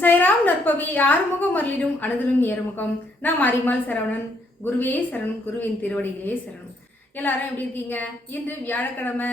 சைராம் நற்பவி ஆறுமுகம் மரலிடும் அணுதலும் ஏறுமுகம். நான் மாரிமால் சரவணன். குருவே சரணம் குருவின் திருவடிகளே சரணம் எல்லாரும் எப்படி இருக்கீங்க? இன்று வியாழக்கிழமை.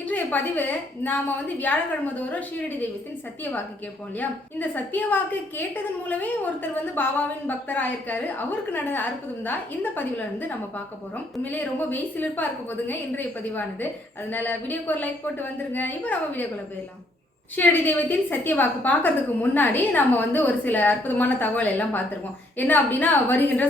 இன்றைய பதிவு நாம வந்து வியாழக்கிழமை தோறும் ஷீரடி தெய்வத்தின் சத்திய வாக்கு கேட்போம் இல்லையா? இந்த சத்திய வாக்கு கேட்டதன் மூலமே ஒருத்தர் வந்து பாபாவின் பக்தர் ஆயிருக்காரு அவருக்கு நடந்த அற்புதம் தான் இந்த பதிவுல இருந்து நம்ம பார்க்க போறோம். உண்மையிலேயே ரொம்ப மெய் சிலிர்ப்பா இருக்க போதுங்க இன்றைய பதிவானது. அதனால வீடியோக்கு ஒரு லைக் போட்டு வந்துருங்க. இப்போ நம்ம வீடியோக்குள்ள போயிடலாம். ஷீரடி தெய்வத்தின் சத்திய வாக்கு பார்க்கறதுக்கு முன்னாடி நம்ம வந்து ஒரு சில அற்புதமான தகவல் எல்லாம் பார்த்துருக்கோம். என்ன அப்படின்னா வருகின்ற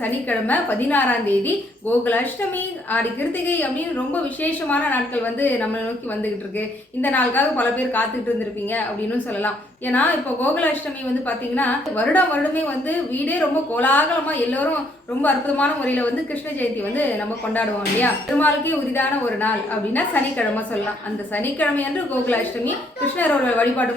சனிக்கிழமை பதினாறாம் தேதி கோகுல அஷ்டமி ஆடி கிருத்திகை அப்படின்னு ரொம்ப விசேஷமான நாட்கள் வந்து நம்மளை நோக்கி வந்துகிட்டு இருக்கு. இந்த நாளுக்காக பல பேர் காத்துட்டு இருந்திருப்பீங்க அப்படின்னு சொல்லலாம். ஏன்னா இப்போ கோகுலாஷ்டமி வந்து பார்த்தீங்கன்னா வருடம் வருடமே வந்து வீடே ரொம்ப கோலாகலமாக எல்லோரும் ரொம்ப அற்புதமான முறையில் வந்து கிருஷ்ண ஜெயந்தி வந்து நம்ம கொண்டாடுவோம் இல்லையா? பெருமாளுக்கே உரிதான ஒரு நாள் அப்படின்னா சனிக்கிழமை சொல்லலாம். அந்த சனிக்கிழமை அன்று கோகுல அஷ்டமி கிருஷ்ணரோட வழிபாடு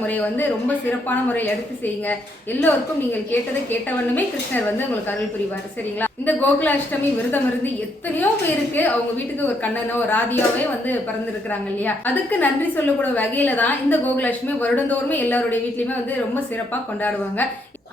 முறையை வந்து ரொம்ப சிறப்பான முறையில் எடுத்து செய்யுங்க. எல்லோருக்கும் நீங்கள் கேட்டதை கேட்டவண்ணுமே கிருஷ்ணர் வந்து உங்களுக்கு அருள் புரிவார். சரிங்களா? இந்த கோகுலாஷ்டமி விரதம் இருந்து எத்தனையோ பேருக்கு அவங்க வீட்டுக்கு ஒரு கண்ணனோ ராதியாவே வந்து பிறந்திருக்கிறாங்க இல்லையா? அதுக்கு நன்றி சொல்லக்கூடிய வகையில தான் இந்த கோகுலாஷ்டமி வருடந்தோறுமே எல்லாருடைய வீட்லயுமே வந்து ரொம்ப சிறப்பா கொண்டாடுவாங்க.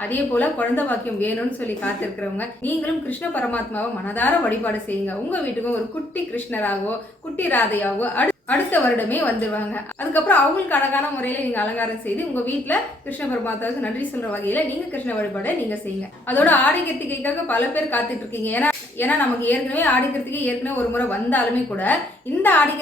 அதே போல குழந்தை வாக்கியம் வேணும்னு சொல்லி காத்திருக்கிறவங்க நீங்களும் கிருஷ்ண பரமாத்மாவை மனதார வழிபாடு செய்யுங்க. உங்க வீட்டுக்கும் ஒரு குட்டி கிருஷ்ணராகவோ குட்டி ராதையாவோ அடு அடுத்த வருடமே வந்துடுவாங்க அதுக்கப்புறம் அவங்களுக்கு அழகான முறையில் நீங்கள் அலங்காரம் செய்து உங்கள் வீட்டில் கிருஷ்ண பரமாத்தாவுக்கு நன்றி சொல்கிற வகையில் நீங்கள் கிருஷ்ண வழிபாடை நீங்கள் செய்யுங்க. அதோட ஆடி கிருத்திகைக்காக பல பேர் காத்துட்டு இருக்கீங்க ஏன்னா ஏன்னா நமக்கு ஏற்கனவே ஆடி ஏற்கனவே ஒரு முறை வந்தாலுமே கூட இந்த ஆடி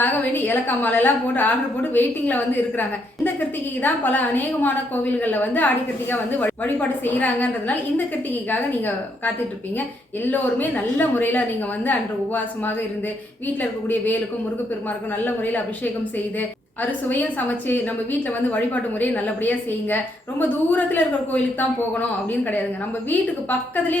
வேண்டி ஏலக்காய் மாலை எல்லாம் போட்டு ஆர்டர் போட்டு வெயிட்டிங்கில் வந்து இருக்கிறாங்க. இந்த கிருத்திகைக்கு தான் பல அநேகமான கோவில்களில் வந்து ஆடிக்கிறதுக்காக வந்து வழிபாடு செய்கிறாங்கன்றதுனால இந்த கிருத்திகைக்காக நீங்கள் காத்துட்டு இருப்பீங்க எல்லோருமே நல்ல முறையில் நீங்கள் வந்து அன்று உபவாசமாக இருந்து வீட்டில் இருக்கக்கூடிய வேலுக்கும் முருகப்பெருமாருக்கும் நல்ல முறையில் அபிஷேகம் செய்து அறுசுவையும் சமைச்சு நம்ம வீட்டில் வந்து வழிபாட்டு முறையை நல்லபடியாக செய்யுங்க. ரொம்ப தூரத்தில் இருக்கிற கோயிலுக்கு தான் போகணும் அப்படின்னு கிடையாதுங்க. நம்ம வீட்டுக்கு பக்கத்துலேயே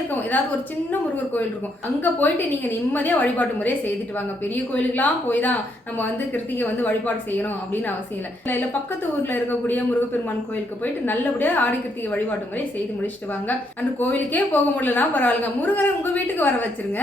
இருக்கும் ஏதாவது ஒரு சின்ன முருகர் கோயில் இருக்கும் அங்கே போயிட்டு நீங்கள் நிம்மதியாக வழிபாட்டு முறையை செய்துட்டு வாங்க. பெரிய கோயிலுக்கெல்லாம் போய் தான் நம்ம வந்து கிருத்திகை வந்து வழிபாடு செய்யணும் அப்படின்னு அவசியம் இல்லை. இல்லை இல்லை பக்கத்து ஊரில் இருக்கக்கூடிய முருகப்பெருமான் கோயிலுக்கு போயிட்டு நல்லபடியாக ஆடி கிருத்திகை வழிபாட்டு முறையை செய்து முடிச்சுட்டு வாங்க. அந்த கோயிலுக்கே போக முடியலன்னா பரவாயில்லைங்க. முருகரை உங்கள் வீட்டுக்கு வர வச்சிருங்க.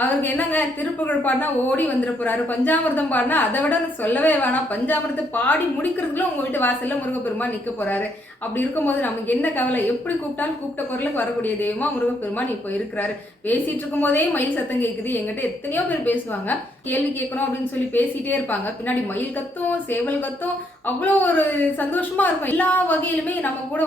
அவருக்கு என்னங்க? திருப்புகழ் பாடினா ஓடி வந்துட போறாரு. பஞ்சாமிர்தம் பாடினா அதை விட சொல்லவே வேணாம். பஞ்சாமிர்தம் பாடி முடிக்கிறதுக்குள்ள உங்க வீட்டு வாசல்ல முருகப்பெருமான் நிக்க போறாரு. அப்படி இருக்கும்போது நமக்கு என்ன கவலை? எப்படி கூப்பிட்டாலும் கூப்பிட்ட குரலுக்கு வரக்கூடிய தெய்வமா முருகப்பெருமான் இப்போ இருக்கிறாரு. பேசிட்டு இருக்கும் போதே மயில் சத்தம் கேட்குது எங்கிட்ட எத்தனையோ பேர் பேசுவாங்க. கேள்வி கேட்கணும் அப்படின்னு சொல்லி பேசிட்டே இருப்பாங்க. பின்னாடி மயில் கத்தும் சேவல் கத்தும் அவ்வளோ ஒரு சந்தோஷமாக இருக்கும். எல்லா வகையிலுமே நம்ம கூட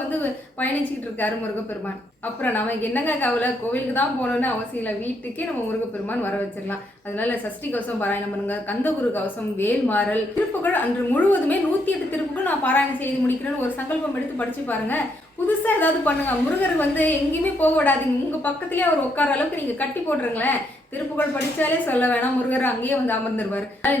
வந்து பயணிச்சுக்கிட்டு இருக்காரு முருகப்பெருமான் அப்புறம் நமக்கு என்னங்க கவலை? கோவிலுக்கு தான் போகணும்னு அவசியம் இல்லை. வீட்டுக்கே நம்ம முருகப்பெருமான் வர வச்சிடலாம். அதனால சஷ்டி கவசம் பாராயணம் பண்ணுங்க. கந்தகுரு கவசம் வேல்மாறல் திருப்புகள் அன்று முழுவதுமே நூற்றி எட்டு திருப்புகள் நான் பாராயணம் செய்து முடிக்கிறேன்னு ஒரு சங்கல்பம் எடுத்து படித்து பாருங்க. புதுசாக ஏதாவது பண்ணுங்க. முருகர் வந்து எங்கேயுமே போக விடாதீங்க. உங்கள் பக்கத்துலேயே அவர் உட்கார அளவுக்கு நீங்கள் கட்டி போட்டுருங்களேன். திருப்புகழ் படித்தாலே சொல்ல வேணாம். முருகர் அங்கேயே வந்து அமர்ந்துருவார். அதனால்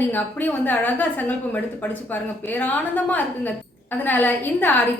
நீங்கள் அப்படியே வந்து அழகாக சங்கல்பம் எடுத்து படிச்சு பாருங்க. பேரானந்தமா இருக்குங்க. அதனால இந்த ஆடி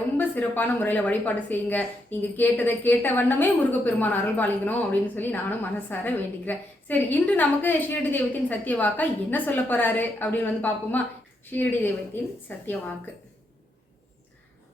ரொம்ப சிறப்பான முறையில் வழிபாடு செய்யுங்க. நீங்கள் கேட்டதை கேட்ட வண்ணமே முருகப்பெருமான் அருள் பாலிக்கணும் அப்படின்னு சொல்லி நானும் மனசார வேண்டிக்கிறேன். சரி இன்று நமக்கு ஷீரடி தெய்வத்தின் சத்திய வாக்கா என்ன சொல்ல போறாரு அப்படின்னு வந்து பார்ப்போமா? ஷீரடி தெய்வத்தின் சத்திய வாக்கு.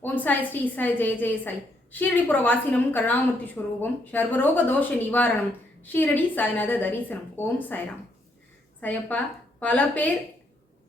ஓம் சாய் ஸ்ரீ சாய் ஜெய ஜெய சாய். ஷீரடிபுர வாசினம் கருணாமூர்த்தி ஸ்வரூபம் சர்வரோக தோஷ நிவாரணம். ஷீரடி சாய்நாத தரிசனம். ஓம் சாய்ராம். சாயப்பா பல பேர்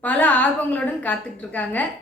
பல ஆர்வங்களுடன் காத்துட்டு இருக்காங்க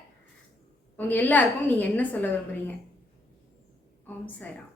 உங்க எல்லாருக்கும் நீங்க என்ன சொல்ல விரும்புறீங்க? ஓம் சாய்ராம்.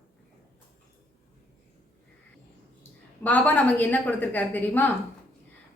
பாபா நமக்கு என்ன கொடுத்துருக்காரு தெரியுமா?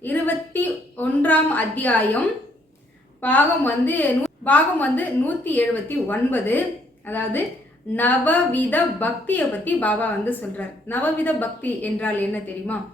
இருபத்தி ஒன்றாம் அத்தியாயம் பாகம் வந்து நூ- பாகம் வந்து நூத்தி எழுபத்தி ஒன்பது அதாவது நவவித பக்தியை பத்தி பாபா வந்து சொல்றார். நவவித பக்தி என்றால் என்ன தெரியுமா?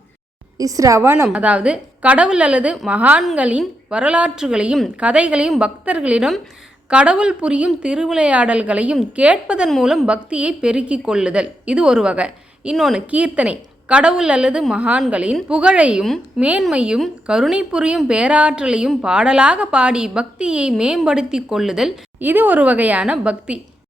இஸ்ரவணம் அதாவது கடவுள் அல்லது மகான்களின் வரலாற்றுகளையும் கதைகளையும் பக்தர்களிடம் கடவுள் புரியும் திருவிளையாடல்களையும் கேட்பதன் மூலம் பக்தியை பெருக்கிக் கொள்ளுதல். இது ஒரு வகை. இன்னொன்று கீர்த்தனை. கடவுள் அல்லது மகான்களின் புகழையும் மேன்மையும் கருணை புரியும் பேராற்றலையும் பாடலாக பாடி பக்தியை மேம்படுத்திக் கொள்ளுதல். இது ஒரு வகையான பக்தி.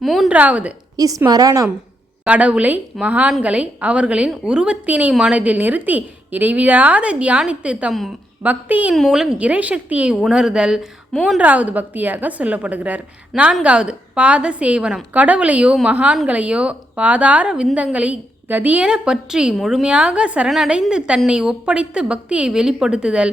மூன்றாவது. இஸ்மரணம். கடவுளை மகான்களை அவர்களின் உருவத்தினை மனதில் நிறுத்தி இடைவிடாத தியானித்து தம் பக்தியின் மூலம் இறைசக்தியை உணர்தல் மூன்றாவது பக்தியாக சொல்லப்படுகிறார். நான்காவது பாத சேவனம் கடவுளையோ மகான்களையோ பாதார விந்தங்களை கதியென பற்றி முழுமையாக சரணடைந்து தன்னை ஒப்படைத்து பக்தியை வெளிப்படுத்துதல்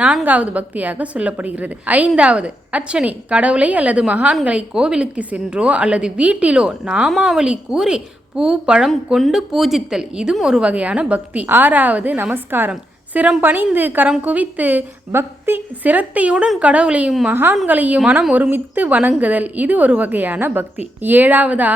நான்காவது பக்தியாக சொல்லப்படுகிறது. ஐந்தாவது அர்ச்சனை கடவுளை அல்லது மகான்களை கோவிலுக்கு சென்றோ அல்லது வீட்டிலோ நாமாவளி கூறி பூ பழம் கொண்டு பூஜித்தல் இதுவும் ஒரு வகையான பக்தி. ஆறாவது நமஸ்காரம். சிரம் பணிந்து கரம் குவித்து பக்தி சிரத்தையுடன் கடவுளையும் மகான்களையும் மனம் ஒருமித்து வணங்குதல் இது ஒரு வகையான பக்தி. ஏழாவதா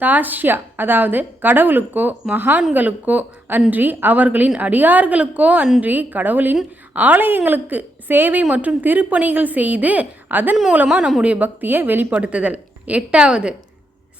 தாஷ்யா அதாவது கடவுளுக்கோ மகான்களுக்கோ அன்றி அவர்களின் அடியார்களுக்கோ அன்றி கடவுளின் ஆலயங்களுக்கு சேவை மற்றும் திருப்பணிகள் செய்து அதன் மூலமாக நம்முடைய பக்தியை வெளிப்படுத்துதல். எட்டாவது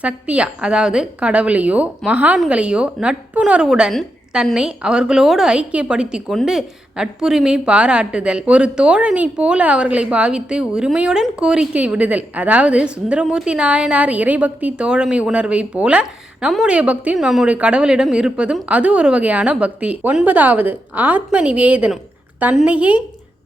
சக்தியா அதாவது கடவுளையோ மகான்களையோ நட்புணர்வுடன் தன்னை அவர்களோடு ஐக்கியப்படுத்தி கொண்டு நட்புரிமை பாராட்டுதல். ஒரு தோழனைப் போல அவர்களை பாவித்து உரிமையுடன் கோரிக்கை விடுதல். அதாவது சுந்தரமூர்த்தி நாயனார் இறைபக்தி தோழமை உணர்வை போல நம்முடைய பக்தியும் நம்முடைய கடவுளிடம் இருப்பதும் அது ஒரு வகையான பக்தி. ஒன்பதாவது ஆத்ம நிவேதனம் தன்னையே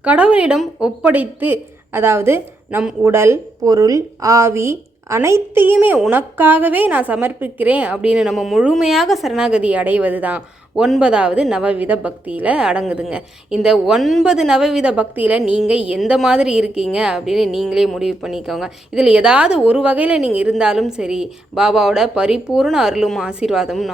கடவுளிடம் ஒப்படைத்து அதாவது நம் உடல் பொருள் ஆவி அனைத்தையுமே உனக்காகவே நான் சமர்ப்பிக்கிறேன் அப்படின்னு நம்ம முழுமையாக சரணாகதி அடைவது தான் ஒன்பதாவது நவவித பக்தியில் அடங்குதுங்க. இந்த ஒன்பது நவவித பக்தியில் நீங்கள் எந்த மாதிரி இருக்கீங்க அப்படின்னு நீங்களே முடிவு பண்ணிக்கோங்க. இதில் ஏதாவது ஒரு வகையில் நீங்கள் இருந்தாலும் சரி பாபாவோட பரிபூர்ண அருளும் ஆசீர்வாதமும்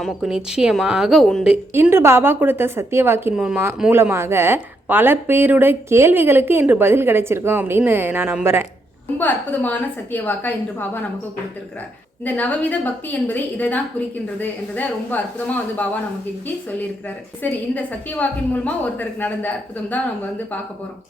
நமக்கு நிச்சயமாக உண்டு. இன்று பாபா கொடுத்த சத்தியவாக்கின் மூலமா மூலமாக பல பேருடைய கேள்விகளுக்கு இன்று பதில் கிடைச்சிருக்கோம் அப்படின்னு நான் நம்புகிறேன் ரொம்ப அற்புதமான சத்தியவாக்கா இன்று பாபா நமக்கு கொடுத்திருக்கிறார். இந்த நவவித பக்தி என்பதை இதை தான் குறிக்கின்றது என்றதை ரொம்ப அற்புதமா வந்து பாபா நமக்கு இன்னைக்கு சொல்லியிருக்கிறாரு. சரி இந்த சத்தியவாக்கின் மூலமா ஒருத்தருக்கு நடந்த அற்புதம் தான் நம்ம வந்து பார்க்க போறோம்.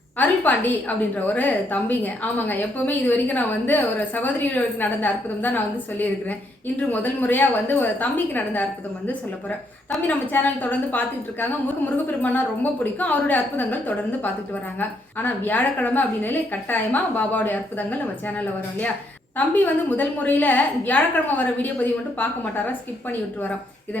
அருள் பாண்டி அப்படின்ற ஒரு தம்பிங்க. ஆமாங்க எப்பவுமே இது வரைக்கும் நான் வந்து ஒரு சகோதரிகளுக்கு நடந்த அற்புதம் தான் நான் வந்து சொல்லியிருக்கிறேன். இன்று முதல் முறையாக வந்து ஒரு தம்பிக்கு நடந்த அற்புதம் வந்து சொல்ல போகிறேன் தம்பி நம்ம சேனல் தொடர்ந்து பார்த்துட்டு இருக்காங்க. முருக முருகப்பெருமானா ரொம்ப பிடிக்கும். அவருடைய அற்புதங்கள் தொடர்ந்து பார்த்துட்டு வராங்க. ஆனால் வியாழக்கிழமை அப்படின்னாலே கட்டாயமாக பாபாவுடைய அற்புதங்கள் நம்ம சேனலில் வரும் இல்லையா? தம்பி வந்து முதல் முறையில் வியாழக்கிழமை வர வீடியோ பதிவு மட்டும் பார்க்க மாட்டாரா? ஸ்கிப் பண்ணி விட்டு வரோம் இதை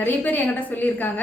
நிறைய பேர் என்கிட்ட சொல்லியிருக்காங்க.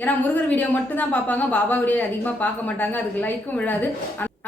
ஏன்னா முருகர் வீடியோ மட்டும் தான் பார்ப்பாங்க பாபா வீடியோ அதிகமாக பார்க்க மாட்டாங்க அதுக்கு லைக்கும் விழாது.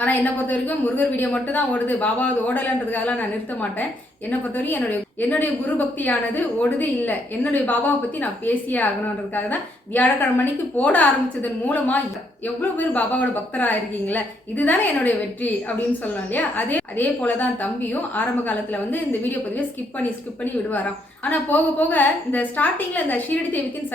ஆனால் என்னை பொறுத்த வரைக்கும் முருகர் வீடியோ மட்டும் தான் ஓடுது பாபா அது ஓடலைன்றதுக்காகலாம் நான் நிறுத்த மாட்டேன். என்னை பொறுத்தவரையும் என்னுடைய என்னுடைய குரு பக்தியானது ஓடுது இல்லை. என்னுடைய பாபாவை பற்றி நான் பேசியே ஆகணுன்றதுக்காக தான் வியாழக்கிழமைக்கு போட ஆரம்பிச்சதன் மூலமாக எவ்வளோ பேர் பாபாவோட பக்தராக இருக்கீங்களே இதுதானே என்னுடைய வெற்றி அப்படின்னு சொல்லலாம் இல்லையா? அதே அதே போல தான் தம்பியும் ஆரம்ப காலத்தில் வந்து இந்த வீடியோ பதிவை ஸ்கிப் பண்ணி ஸ்கிப் பண்ணி விடுவாராம். ஆனால் போக போக இந்த ஸ்டார்டிங்கில் இந்த ஷீரடி தேவிக்குன்னு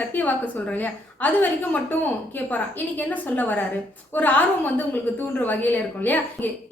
சத்திய வாக்கு சொல்கிறோம் இல்லையா அது வரைக்கும் மட்டும் கேட்பாராம். இன்னைக்கு என்ன சொல்ல வராரு? ஒரு ஆர்வம் வந்து உங்களுக்கு தூண்டுற வகையில் இருக்கும் இல்லையா?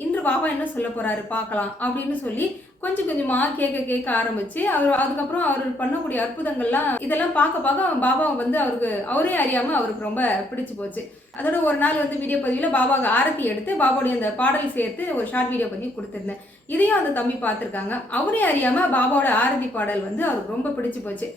இன்று பாபா என்ன சொல்ல போறாரு? பார்க்கலாம் அப்படின்னு சொல்லி கொஞ்சம் கொஞ்சமாக கேட்க கேட்க ஆரம்பிச்சு அவர் அதுக்கப்புறம் அவர் பண்ணக்கூடிய அற்புதங்கள்லாம் இதெல்லாம் பார்க்க பார்க்க பாபா வந்து அவருக்கு அவரே அறியாமல் அவருக்கு ரொம்ப பிடிச்சி போச்சு. அதோட ஒரு நாள் வந்து வீடியோ பதிவில் பாபாவுக்கு ஆரத்தி எடுத்து பாபாவுடைய அந்த பாடல் சேர்த்து ஒரு ஷார்ட் வீடியோ பதிவு கொடுத்துருந்தேன். இதையும் அந்த தம்பி பார்த்துருக்காங்க. அவரே அறியாமல் பாபாவோட ஆரத்தி பாடல் வந்து அவருக்கு ரொம்ப பிடிச்சி போச்சு.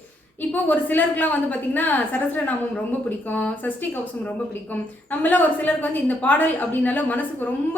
இப்போ ஒரு சிலருக்குலாம் வந்து பார்த்தீங்கன்னா சரஸ்வரநாமம் ரொம்ப பிடிக்கும் சஷ்டி கவசம் ரொம்ப பிடிக்கும். நம்மளாம் ஒரு சிலருக்கு வந்து இந்த பாடல் அப்படின்னால மனசுக்கு ரொம்ப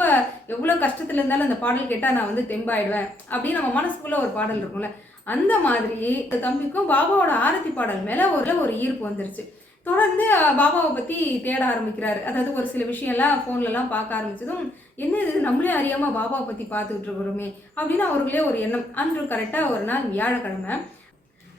எவ்வளோ கஷ்டத்தில் இருந்தாலும் அந்த பாடல் கேட்டால் நான் வந்து தெம்பாயிடுவேன் அப்படின்னு நம்ம மனசுக்குள்ள ஒரு பாடல் இருக்கும்ல. அந்த மாதிரி இந்த தம்பிக்கும் பாபாவோட ஆரத்தி பாடல் மேலே ஒரு ஒரு ஈர்ப்பு வந்துருச்சு. தொடர்ந்து பாபாவை பற்றி தேட ஆரம்பிக்கிறாரு. அதாவது ஒரு சில விஷயம்லாம் ஃபோன்லலாம் பார்க்க ஆரம்பிச்சதும் என்ன இது? நம்மளே அறியாமல் பாபாவை பற்றி பார்த்துக்கிட்டு இருக்கிறோமே அப்படின்னு அவர்களே ஒரு எண்ணம். அன்று கரெக்டாக ஒரு நாள் வியாழக்கிழமை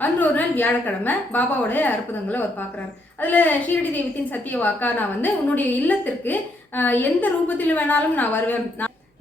அன்று ஒரு நாள் வியாழக்கிழமை பாபாவோட அற்புதங்களை அவர் பார்க்குறாரு. அதில் ஷீரடி தெய்வத்தின் சத்திய வாக்கா நான் வந்து உன்னுடைய இல்லத்திற்கு எந்த ரூபத்தில் வேணாலும் நான் வருவேன்.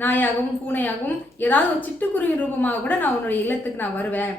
நாயாகவும் பூனையாகவும் ஏதாவது ஒரு சிட்டுக்குருவி ரூபமாக கூட நான் உன்னுடைய இல்லத்துக்கு நான் வருவேன்.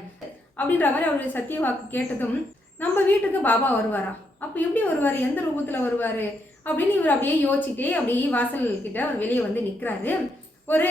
அப்படின்ற மாதிரி அவருடைய சத்திய வாக்கு கேட்டதும் நம்ம வீட்டுக்கு பாபா வருவாரா? அப்போ எப்படி வருவார்? எந்த ரூபத்தில் வருவார்? அப்படின்னு இவர் அப்படியே யோசிச்சுட்டே அப்படியே வாசல் கிட்ட அவர் வெளியே வந்து நிற்கிறாரு ஒரு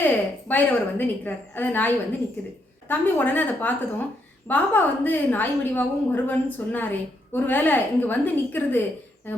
பைரவர் வந்து நிற்கிறாரு அது நாய் வந்து நிற்குது தம்பி உடனே அதை பார்த்ததும் பாபா வந்து நாய் வடிவாகவும் வருவன்னு சொன்னாரே ஒருவேளை இங்கே வந்து நிற்கிறது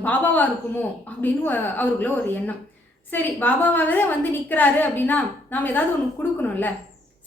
பாபாவாக இருக்குமோ? அப்படின்னு அவருக்குள்ள ஒரு எண்ணம். சரி பாபாவாகவே தான் வந்து நிற்கிறாரு அப்படின்னா நாம் ஏதாவது ஒன்று கொடுக்கணும்ல.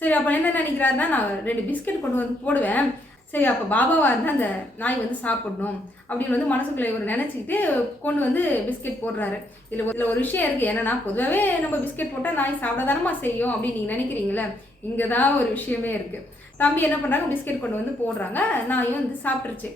சரி அப்போ என்ன நினைக்கிறாருன்னா நான் ரெண்டு பிஸ்கட் கொண்டு வந்து போடுவேன். சரி அப்போ பாபாவாக இருந்தால் அந்த நாய் வந்து சாப்பிடணும் அப்படின்னு வந்து மனசுக்குள்ளே இவர் நினச்சிக்கிட்டு கொண்டு வந்து பிஸ்கெட் போடுறாரு. இதில் இதில் ஒரு விஷயம் இருக்குது என்னென்னா பொதுவாகவே நம்ம பிஸ்கெட் போட்டால் நாய் சாப்பிட செய்யும் அப்படின்னு நீங்கள் நினைக்கிறீங்களே இங்கே தான் ஒரு விஷயமே இருக்குது தம்பி என்ன பண்ணுறாங்க பிஸ்கெட் கொண்டு வந்து போடுறாங்க. நாயும் வந்து சாப்பிட்ருச்சு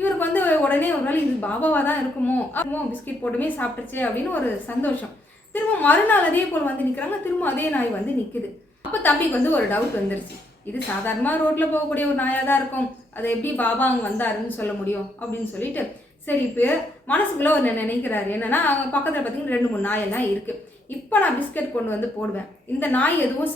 இவருக்கு வந்து உடனே ஒரு நாள் இது பாபாவாக தான் இருக்குமோ? அப்போ பிஸ்கெட் போட்டுமே சாப்பிட்ருச்சு அப்படின்னு ஒரு சந்தோஷம். திரும்ப மறுநாள் அதே போல் வந்து நிற்கிறாங்க திரும்ப அதே நாய் வந்து நிற்குது அப்போ தம்பிக்கு வந்து ஒரு டவுட் வந்துருச்சு. இது சாதாரணமாக ரோட்டில் போகக்கூடிய ஒரு நாயாக தான் இருக்கும். அதை எப்படி பாபா அங்கே வந்தாருன்னு சொல்ல முடியும்? அப்படின்னு சொல்லிட்டு சரி இப்போ மனசுக்குள்ளே ஒரு நினைக்கிறாரு. என்னென்னா அவங்க பக்கத்தில் பார்த்தீங்கன்னா ரெண்டு மூணு நாயெல்லாம் இருக்குது இப்போ நான் பிஸ்கட் கொண்டு வந்து போடுவேன். இந்த நாய் எதுவும்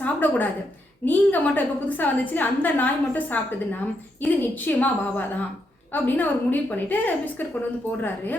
சாப்பிடக்கூடாது. நீங்கள் மட்டும் இப்போ புதுசாக வந்துச்சு அந்த நாய் மட்டும் சாப்பிட்டதுன்னா இது நிச்சயமாக பாபா தான் அப்படின்னு அவர் முடிவு பண்ணிட்டு பிஸ்கட் கொண்டு வந்து போடுறாரு.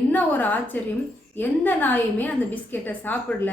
என்ன ஒரு ஆச்சரியம். எந்த நாயுமே அந்த பிஸ்கெட்டை சாப்பிடல.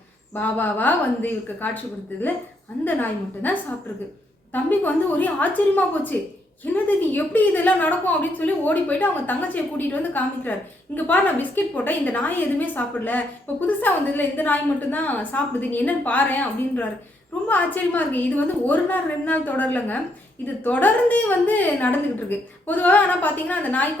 பாபாவா வந்து இவருக்கு காட்சி கொடுத்ததுல அந்த நாய் மட்டும்தான் சாப்பிட்ருக்கு தம்பிக்கு வந்து ஒரே ஆச்சரியமா போச்சு. என்னது நீ எப்படி இதெல்லாம் நடக்கும் அப்படின்னு சொல்லி ஓடி போயிட்டு அவங்க தங்கச்சியை கூட்டிட்டு வந்து காமிக்கிறாரு. இங்க பாரு நான் பிஸ்கெட் போட்டேன் இந்த நாய் எதுவுமே சாப்பிடல. இப்போ புதுசா வந்ததுல இந்த நாய் மட்டும்தான் சாப்பிடுது நீ என்னன்னு பாரு அப்படின்றாரு. ரொம்ப ஆச்சரியமாக இருக்குது இது வந்து ஒரு நாள் ரெண்டு நாள் தொடரலங்க. இது தொடர்ந்து வந்து நடந்துக்கிட்டு இருக்கு. பொதுவாக ஆனால் பார்த்தீங்கன்னா அந்த நாய்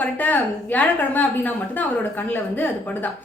கரெக்டாக வியாழக்கிழமை அப்படின்னா மட்டும்தான் அவரோட கண்ணில் வந்து அது படுதான்.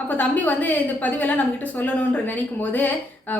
அப்போ தம்பி வந்து இந்த பதிவெல்லாம் நம்மக்கிட்ட சொல்லணுன்ற நினைக்கும் போது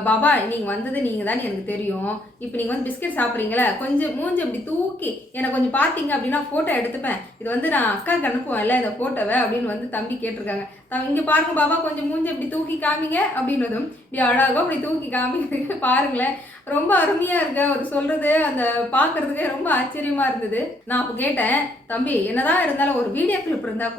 பாபா நீங்கள் வந்தது நீங்கள் தான் எனக்கு தெரியும். இப்போ நீங்கள் வந்து பிஸ்கட் சாப்பிட்றீங்களே கொஞ்சம் மூஞ்சி இப்படி தூக்கி என்னை கொஞ்சம் பார்த்தீங்க அப்படின்னா ஃபோட்டோ எடுத்துப்பேன். இது வந்து நான் அக்காவுக்கு அனுப்புவேன்ல இந்த ஃபோட்டோவை அப்படின்னு வந்து தம்பி கேட்டிருக்காங்க. தான் இங்கே பாருங்க பாபா கொஞ்சம் மூஞ்சி இப்படி தூக்கி காமிங்க அப்படின்னதும் இப்படி அழகாக இப்படி தூக்கி காமிங்க பாருங்களேன். ரொம்ப அருமையாக இருக்கு அவர் சொல்கிறது அந்த பார்க்கறதுக்கே ரொம்ப ஆச்சரியமாக இருந்தது. நான் அப்போ கேட்டேன் தம்பி என்னதான் இருந்தாலும் ஒரு வீடியோ கிளிப் இருந்தால்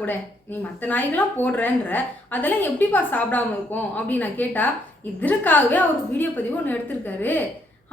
கூட நீ மற்ற நாய்களாம் போடுறேன்ற அதெல்லாம் எப்படிப்பா சாப்பிடாம இருக்கும்? அப்படின்னு நான் கேட்டால் இதற்காகவே அவர் வீடியோ பதிவு ஒன்று எடுத்திருக்காரு.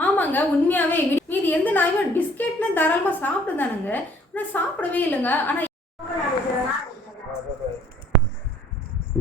ஆமாங்க உண்மையாகவே மீதி எந்த நாயுமே பிஸ்கெட்னா தாராளமாக சாப்பிடுதானுங்க ஆனால் சாப்பிடவே இல்லைங்க. ஆனால்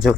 ஜோ.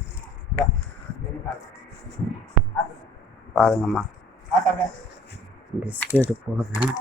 பாருங்கம்மா. பிஸ்கெட்டு போடுறேன்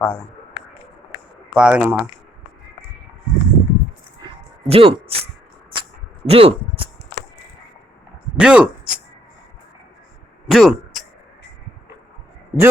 பாருங்க. பாருங்கம்மா. ஜூ. ஜூ. ஜூ. ஜூ ஜூ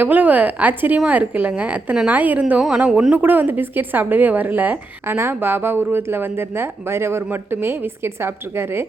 எவ்வளவு ஆச்சரியமாக இருக்குல்லங்க. அத்தனை நாய் இருந்தோம். ஆனால் ஒன்று கூட வந்து பிஸ்கெட் சாப்பிடவே வரல. ஆனால் பாபா உருவத்தில் வந்திருந்த பைரவர் மட்டுமே பிஸ்கெட் சாப்பிட்ருக்காரு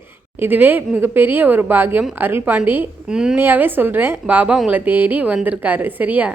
இதுவே மிகப்பெரிய ஒரு பாக்கியம். அருள் பாண்டி உண்மையாகவே சொல்கிறேன் பாபா உங்களை தேடி வந்திருக்காரு. சரியா?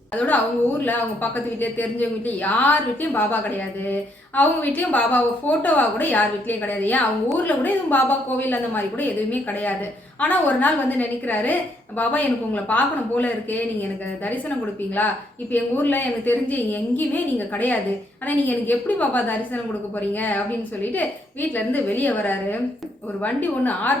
அதோட அவங்க ஊர்ல அவங்க பக்கத்து வீட்லயே தெரிஞ்சவங்க வீட்லயும் யார் வீட்லயும் பாபா கிடையாது. அவங்க வீட்லயும் பாபாவை போட்டோவா கூட யார் வீட்லயும் கிடையாது. ஏன்? அவங்க ஊர்ல கூட எதுவும் பாபா கோவில் அந்த மாதிரி கூட எதுவுமே கிடையாது. ஆனா ஒரு நாள் வந்து நினைக்கிறாரு பாபா எனக்கு உங்களை பார்க்கணும் போல இருக்கே. நீங்க எனக்கு தரிசனம் கொடுப்பீங்களா? இப்போ எங்க ஊர்ல எனக்கு தெரிஞ்சு எங்கேயுமே நீங்க கிடையாது. ஆனா நீங்க எனக்கு எப்படி பாபா தரிசனம் கொடுக்க போறீங்க? அப்படின்னு சொல்லிட்டு வீட்ல இருந்து வெளியே வராரு. ஒரு வண்டி ஒன்று ஆறு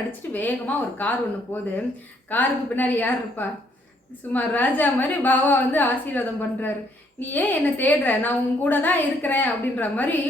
அடிச்சுட்டு வேகமா ஒரு கார் ஒன்று போகுது. காருக்கு பின்னாடி யார் இருப்பா? சும்மா ராஜா மாதிரி பாபா வந்து ஆசீர்வாதம் பண்ணுறாரு நீ ஏன் என்னை தேடுற? நான் உன் கூட தான் இருக்கிறேன் அப்படின்ற மாதிரி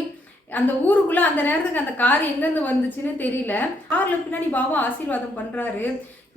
அந்த ஊருக்குள்ளே அந்த நேரத்துக்கு அந்த கார் எங்கேருந்து வந்துச்சுன்னு தெரியல. காரில் பின்னாடி பாபா ஆசீர்வாதம் பண்ணுறாரு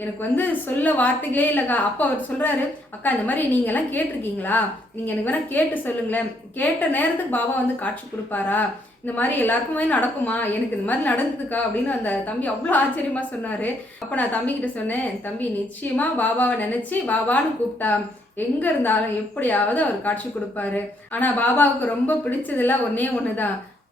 எனக்கு வந்து சொல்ல வார்த்தைகளே இல்லைக்கா. அப்போ அவர் சொல்கிறாரு அக்கா இந்த மாதிரி நீங்கள்லாம் கேட்டிருக்கீங்களா? நீங்கள் எனக்கு வேணால் கேட்டு சொல்லுங்களேன். கேட்ட நேரத்துக்கு பாபா வந்து காட்சி கொடுப்பாரா? இந்த மாதிரி எல்லாருக்குமே நடக்குமா? எனக்கு இந்த மாதிரி நடந்ததுக்கா? அப்படின்னு அந்த தம்பி அவ்வளோ ஆச்சரியமா சொன்னாரு. அப்போ நான் தம்பிக்கிட்ட சொன்னேன் தம்பி நிச்சயமா பாபாவை நினைச்சு பாபான்னு கூப்பிட்டா எங்க இருந்தாலும் எப்படியாவது அவர் காட்சி கொடுப்பாரு. ஆனா பாபாவுக்கு ரொம்ப பிடிச்சதெல்லாம் ஒன்னே ஒண்ணுதான்.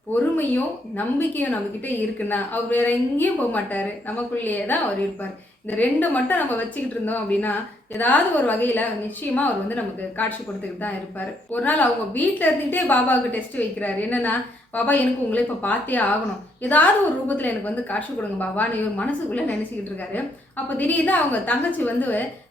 பொறுமையும் நம்பிக்கையும் நம்மக்கிட்ட இருக்குன்னா அவர் வேற எங்கேயும் போக மாட்டாரு. நமக்குள்ளேயே தான் அவர் இருப்பார். இந்த ரெண்டு மட்டும் நம்ம வச்சுக்கிட்டு இருந்தோம் அப்படின்னா ஏதாவது ஒரு வகையில நிச்சயமா அவர் வந்து நமக்கு காட்சி கொடுத்துக்கிட்டு தான் இருப்பார். ஒரு நாள் அவங்க வீட்டில் இருந்துகிட்டே பாபாவுக்கு டெஸ்ட் வைக்கிறாரு. என்னன்னா பாபா எனக்கு உங்களை இப்போ பார்த்தே ஆகணும். ஏதாவது ஒரு ரூபத்தில் எனக்கு வந்து காட்சி கொடுங்க பாபான்னு இவர் மனசுக்குள்ளே நினச்சிக்கிட்டு இருக்காரு. அப்போ திடீர்னு அவங்க தங்கச்சி வந்து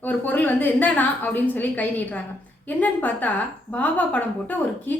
ஒரு பொருள் வந்து இந்தாண்ணா அப்படின்னு சொல்லி கை நீட்டுறாங்க. என்னன்னு பார்த்தா பாபா படம் போட்ட ஒரு கீ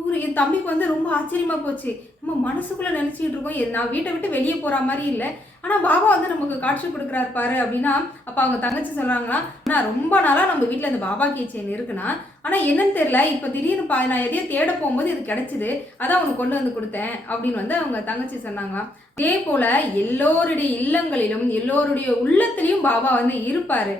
இவரு என் தம்பிக்கு வந்து ரொம்ப ஆச்சரியமா போச்சு. நம்ம மனசுக்குள்ள நினைச்சிட்டு இருக்கோம். நான் வீட்டை விட்டு வெளியே போற மாதிரி இல்லை. ஆனா பாபா வந்து நமக்கு காட்சி கொடுக்குறாரு பாரு அப்படின்னா அப்ப அவங்க தங்கச்சி சொல்றாங்கன்னா ஆனா ரொம்ப நாளா நம்ம வீட்டில் இந்த பாபா கீ செயின் இருக்குன்னா ஆனா என்னன்னு தெரியல. இப்ப திடீர்னு பா நான் எதையோ தேட போகும்போது இது கிடச்சிது. அதான் அவனுக்கு கொண்டு வந்து கொடுத்தேன். அப்படின்னு வந்து அவங்க தங்கச்சி சொன்னாங்களாம். அதே போல எல்லோருடைய இல்லங்களிலும் எல்லோருடைய உள்ளத்திலையும் பாபா வந்து இருப்பாரு.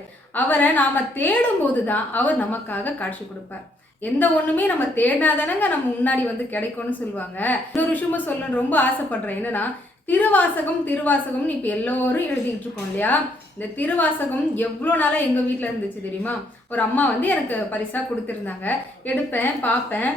அவரை நாம தேடும் போதுதான் அவர் நமக்காக காட்சி கொடுப்பார். எந்த ஒண்ணுமே நம்ம தேடாதானங்க நம்ம முன்னாடி வந்து கிடைக்கும்னு சொல்லுவாங்க. இன்னொரு விஷயமா சொல்லணும்னு ரொம்ப ஆசைப்படுறேன். என்னன்னா திருவாசகம் திருவாசகம்னு இப்போ எல்லோரும் எழுதிட்டு இருக்கோம் இல்லையா? இந்த திருவாசகம் எவ்வளோ நாளாக எங்கள் வீட்டில் இருந்துச்சு தெரியுமா? ஒரு அம்மா வந்து எனக்கு பரிசாக கொடுத்துருந்தாங்க. எடுப்பேன் பார்ப்பேன்.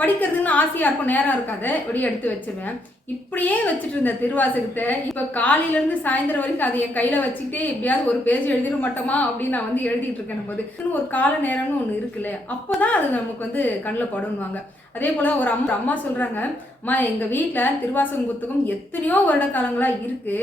படிக்கிறதுன்னு ஆசையாக இருக்கும் நேரம் இருக்காது. இப்படி எடுத்து வச்சுருவேன். இப்படியே வச்சுட்டு இருந்த திருவாசகத்தை இப்போ காலையிலேருந்து சாயந்தரம் வரைக்கும் அதை என் கையில் வச்சுக்கிட்டே எப்படியாவது ஒரு பேஜ் எழுதிட மாட்டோமா அப்படின்னு நான் வந்து எழுதிட்டு இருக்கேன் போது. ஒரு கால நேரம்னு ஒன்று இருக்குல்ல. அப்போ தான் அது நமக்கு வந்து கண்ணில் படணுவாங்க அதே போல் ஒரு அம்மா அம்மா சொல்கிறாங்க அம்மா எங்கள் வீட்டில் திருவாசகம் புத்தகம் எத்தனையோ வருட காலங்களாக இருக்குது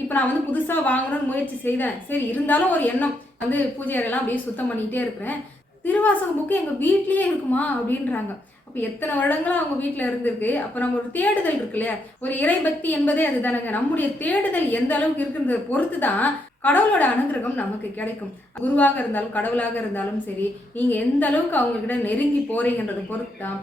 இப்போ நான் வந்து புதுசாக வாங்கணும்னு முயற்சி செய்தேன். சரி இருந்தாலும் ஒரு எண்ணம். வந்து பூஜை அறையெல்லாம் அப்படியே சுத்தம் பண்ணிகிட்டே இருக்கிறேன். திருவாசக புக்கு எங்கள் வீட்லேயே இருக்குமா? அப்படின்றாங்க. அப்போ எத்தனை வருடங்களும் அவங்க வீட்டில் இருந்திருக்கு? அப்போ நம்ம ஒரு தேடுதல் இருக்கு இல்லையா ஒரு இறைபக்தி என்பதே அதுதானங்க. நம்முடைய தேடுதல் எந்த அளவுக்கு இருக்குன்றதை பொறுத்து தான் கடவுளோட அனுகிரகம் நமக்கு கிடைக்கும். குருவாக இருந்தாலும் கடவுளாக இருந்தாலும் சரி நீங்கள் எந்த அளவுக்கு அவங்கக்கிட்ட நெருங்கி போறீங்கன்றதை பொறுத்து தான்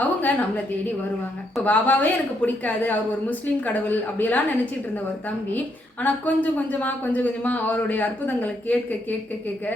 அவங்க நம்மளை தேடி வருவாங்க. இப்போ பாபாவே எனக்கு பிடிக்காது அவர் ஒரு முஸ்லீம் கடவுள் அப்படியெல்லாம் நினச்சிட்டு இருந்த ஒரு தம்பி. ஆனால் கொஞ்சம் கொஞ்சமாக கொஞ்சம் கொஞ்சமாக அவருடைய அற்புதங்களை கேட்க கேட்க கேட்க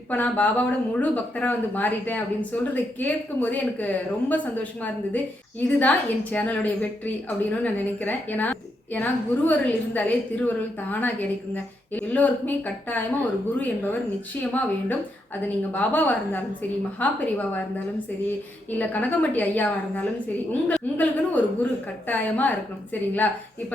இப்போ நான் பாபாவோட முழு பக்தராக வந்து மாறிட்டேன் அப்படின்னு சொல்றதை கேட்கும் போதே எனக்கு ரொம்ப சந்தோஷமாக இருந்தது. இதுதான் என் சேனலுடைய வெற்றி அப்படின்னு நான் நினைக்கிறேன். ஏன்னா ஏன்னா குருவருள் இருந்தாலே திருவருள் தானாக கிடைக்குங்க. எல்லோருக்குமே கட்டாயமாக ஒரு குரு என்பவர் நிச்சயமாக வேண்டும். அது நீங்கள் பாபாவாக இருந்தாலும் சரி மகா பெரிவாவாக இருந்தாலும் சரி இல்லை கனகம்பட்டி ஐயாவாக இருந்தாலும் சரி உங்கள் உங்களுக்குன்னு ஒரு குரு கட்டாயமாக இருக்கணும் சரிங்களா? இப்போ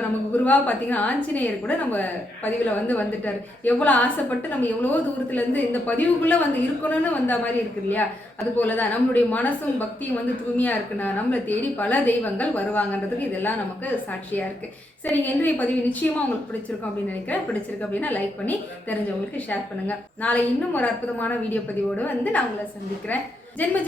நமக்கு குருவாக பார்த்தீங்கன்னா ஆஞ்சநேயர் கூட நம்ம பதிவில் வந்து வந்துட்டார். எவ்வளோ ஆசைப்பட்டு நம்ம எவ்வளவோ தூரத்துலேருந்து இந்த பதிவுக்குள்ளே வந்து இருக்கணும்னு வந்த மாதிரி இருக்கு இல்லையா? அது போலதான் நம்மளுடைய மனசும் பக்தியும் வந்து தூய்மையாக இருக்குன்னா நம்மளை தேடி பல தெய்வங்கள் வருவாங்கன்றதுக்கு இதெல்லாம் நமக்கு சாட்சியாக இருக்குது சரி சரிங்க இன்றைய பதிவு நிச்சயமாக உங்களுக்கு பிடிச்சிருக்கும் அப்படின்னு நினைக்கிறேன். பிடிச்சிருக்கு அப்படின்னா லைக் பண்ணி தெரிஞ்சவங்களுக்கு ஷேர் பண்ணுங்க. நாளை இன்னும் ஒரு அற்புதமான வீடியோ பதிவோடு வந்து நான் உங்களை சந்திக்கிறேன். ஜென்ம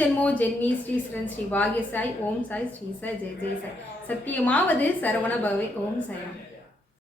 ஜென்மோ ஜென்மி ஸ்ரீஸ்ரன் ஸ்ரீ வாகிய சாய் ஓம் சாய் ஸ்ரீ சாய் ஜெய் ஜெய் சாய். சத்தியமாவது சரவண பவே ஓம் சாயம்